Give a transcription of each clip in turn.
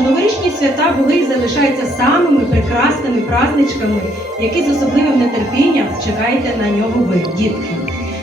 Новорічні свята були і залишаються самими прекрасними праздничками, які з особливим нетерпінням чекаєте на нього ви, дітки.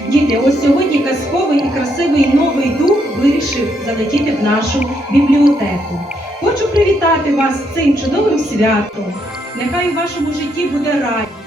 Діти, ось сьогодні казковий і красивий новий дух вирішив залетіти в нашу бібліотеку. Хочу привітати вас з цим чудовим святом. Нехай у вашому житті буде радість.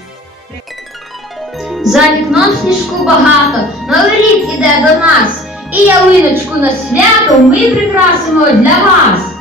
За вікном сніжку багато, новий рік іде до нас. І ялиночку на свято ми прикрасимо для вас.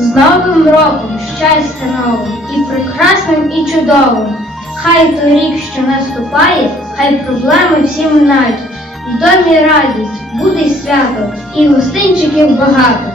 З Новим роком, щастя новим, і прекрасним, і чудовим. Хай той рік, що наступає, хай проблеми всі минають. В домі радість, буде свято, і гостинчиків багато.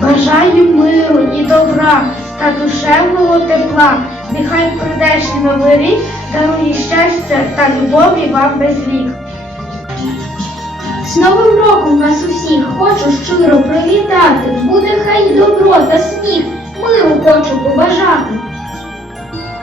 Бажаю миру і добра та душевного тепла. Нехай прийдешній новий рік дарує щастя та любові вам без вік. З Новим роком вас усіх хочу щиро привітати. Та сміх, миру хочу побажати.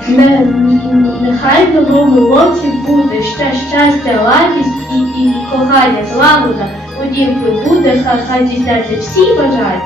Не, нехай в новому році буде ще щастя, радість і, і кохання, злагода. Подівки буде, хай, дітей всі бажають.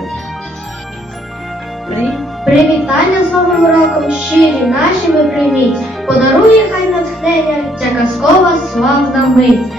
Привітання з Новим роком щирі наші ви прийміть. Подарує хай натхнення ця казкова славна мить.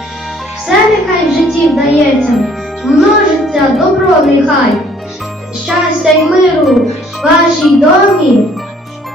Все нехай в житті вдається, множиться добро нехай. Щастя й миру в вашій домі,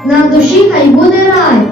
на душі хай буде рай.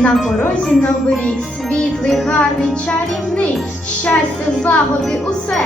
На порозі новий рік, світлий, гарний, чарівний, щастя, злагоди, усе,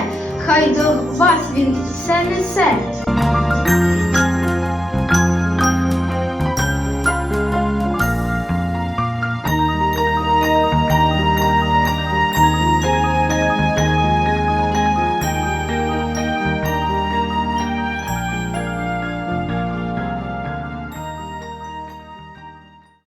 хай до вас він все несе.